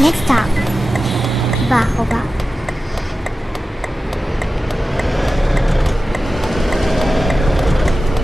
Next stop, Bahoba.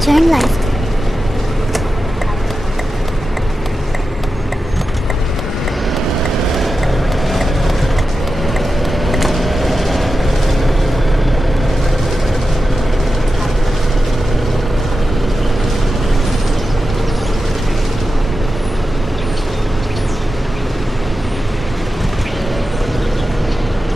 Turn left.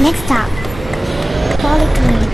Next stop, Polyclinic.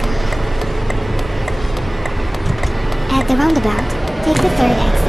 At the roundabout, take the third exit.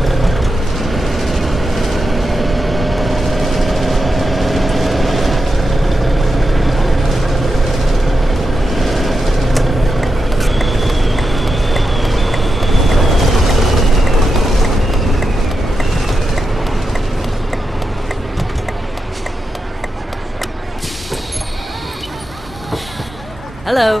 Hello.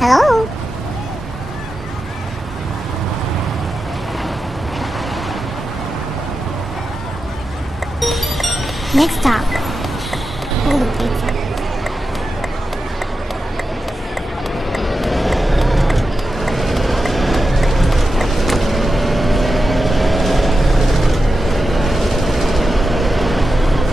Hello? Next stop, Hulu Pizza.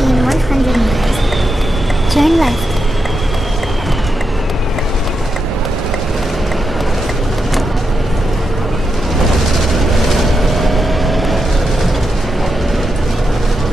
In 100 meters, turn left.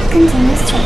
Continue straight.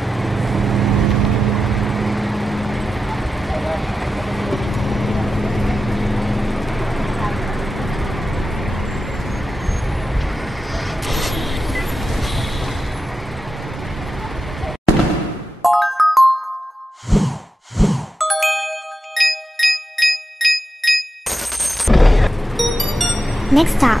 Next stop,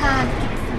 Park Gibson.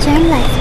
Turn left.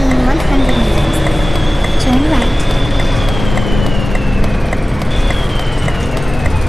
In 100 meters, turn right.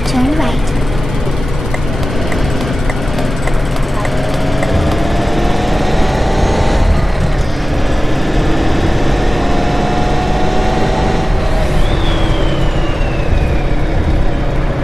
Turn right.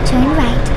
Turn right.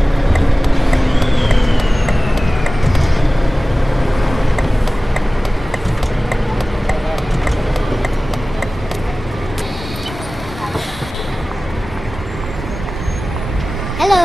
Hello.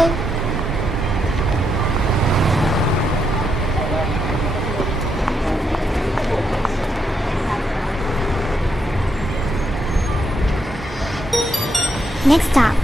Next stop,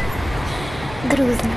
Gruzno.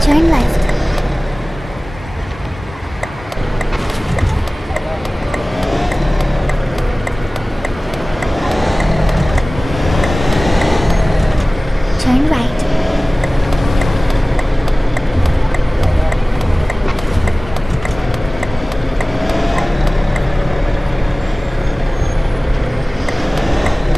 Turn left.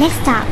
Next stop,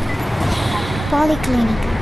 Polyclinic.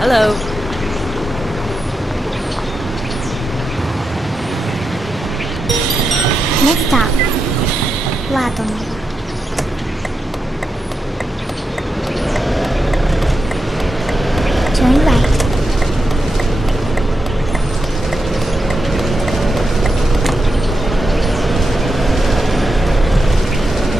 Hello.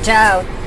Watch out.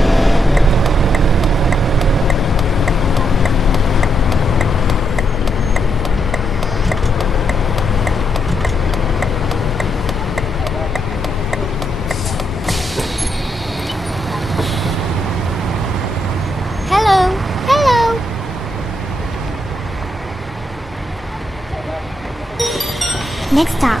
Next stop,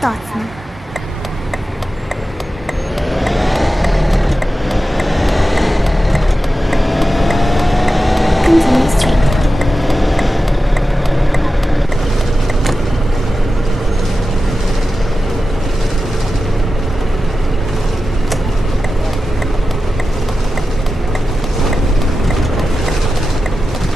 Tottenham.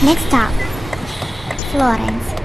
Next stop, Florence.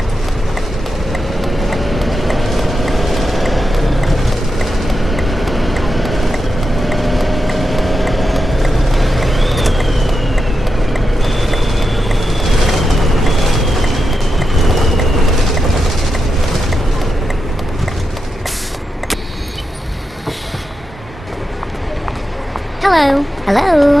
Hello. Hello.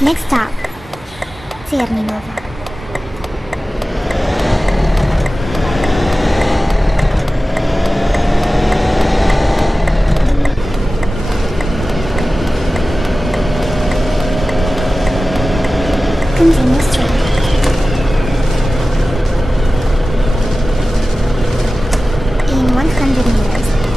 Next stop, Terminova.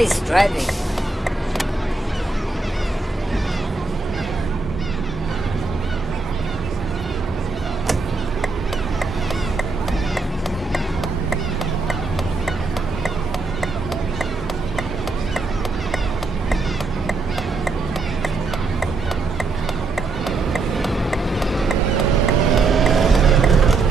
Nice driving.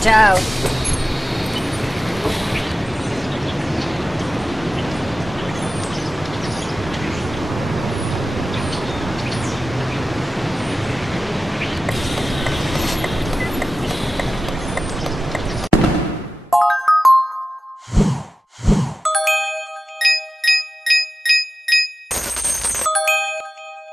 Watch out.